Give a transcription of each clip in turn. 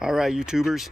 all right youtubers.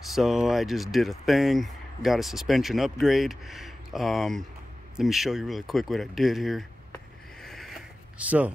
So i just did a thing got a suspension upgrade. Um, let me show you really quick what i did here. So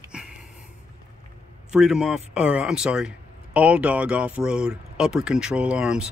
freedom off or i'm sorry all dog off-road upper control arms.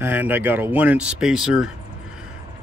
And i got a one inch spacer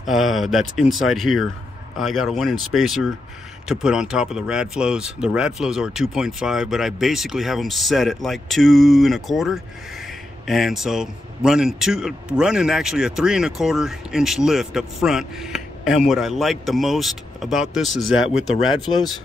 uh, that's inside here. I got a one inch spacer to put on top of the Radflos. The Radflos are 2.5 but i basically have them set at like two and a quarter and so running two running actually a three and a quarter inch lift up front. And what I like the most about this is that with the Radflos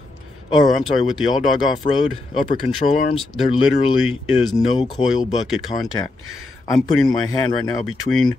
or I'm sorry with the all dog off-road upper control arms there literally is no coil bucket contact. I'm putting my hand right now between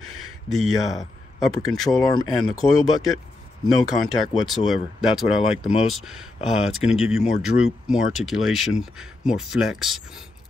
the uh, upper control arm and the coil bucket. No contact whatsoever. That's what I like the most. Uh, it's going to give you more droop more articulation more flex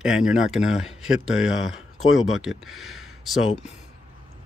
and you're not going to hit the uh, coil bucket. So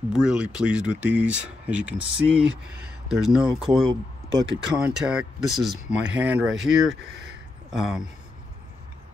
really pleased with these. As you can see, there's no coil bucket contact. This is my hand right here. Um,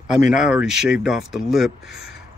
I mean, I already shaved off the lip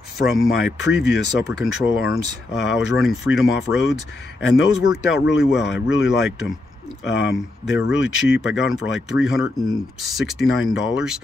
from my previous upper control arms. Uh, I was running Freedom off-roads and those worked out really well. I really liked them. Um, they were really cheap. I got them for like $369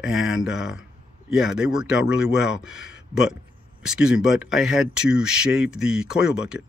and uh, yeah, they worked out really well. But excuse me, but I had to shave the coil bucket.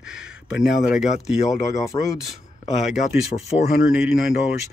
But now that I got the All Dog Off-Roads, uh, I got these for $489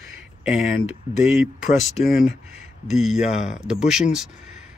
and they pressed in the, uh, the bushings.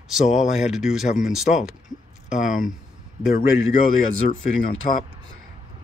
So all I had to do was have them installed. Um, they're ready to go. They got Zerk fitting on top.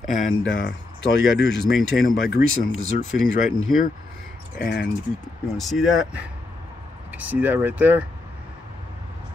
And uh, so all you gotta do is just maintain them by greasing them. The Zerk fitting's right in here. And if you, you wanna see that, you can see that right there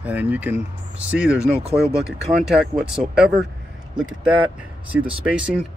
and you can see there's no coil bucket contact whatsoever. Look at that. See the spacing?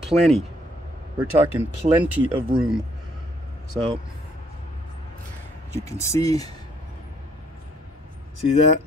Plenty. We're talking plenty of room. So you can see. See that?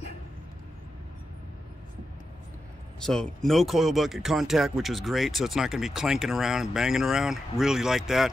So no coil bucket contact which is great. So it's not going to be clanking around and banging around. Really like that.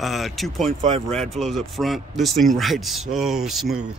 Uh, 2.5 Radflos up front. This thing rides so smooth.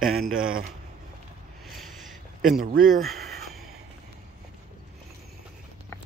And uh, in the rear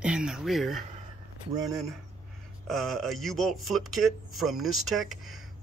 in the rear running uh, a U-bolt flip kit from Nistech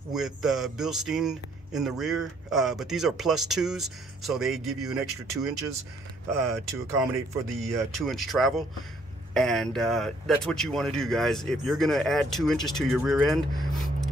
with uh, Bilstein in the rear. Uh, but these are plus twos so they give you an extra two inches uh, to accommodate for the uh, two inch travel. And uh, that's what you want to do guys. If you're gonna add two inches to your rear end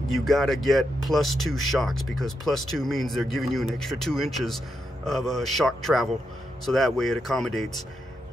you gotta get plus two shocks because plus two means they're giving you an extra two inches of shock travel so that way it accommodates.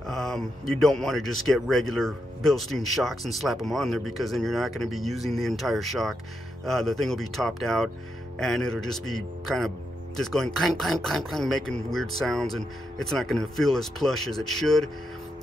Um, you don't want to just get regular Bilstein shocks and slap them on there because then you're not going to be using the entire shock. Uh, the thing will be topped out and it'll just be kind of just going clang, clang, clang, clang, making weird sounds and it's not going to feel as plush as it should.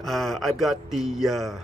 Uh, I've got the uh,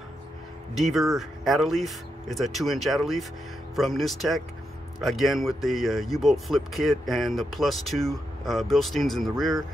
Deaver Add-A-Leaf. It's a two inch Add-A-Leaf from Nistech. Again with the uh, U-bolt flip kit and the plus two uh, Bilsteins in the rear.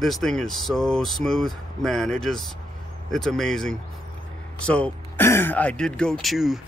This thing is so smooth, man, it just, it's amazing. So I did go to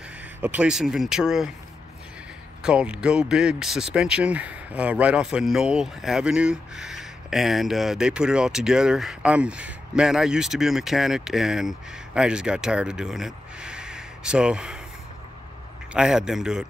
a place in Ventura called Go Big Suspension, uh, right off of Knoll Avenue. And uh, they put it all together. I'm, man, I used to be a mechanic and I just got tired of doing it. So I had them do it.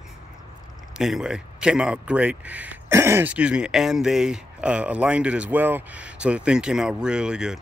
Anyway, came out great. Excuse me. And they uh, aligned it as well. So the thing came out really good.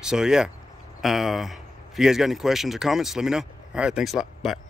So yeah, uh, if you guys got any questions or comments, let me know. All right, thanks a lot. Bye.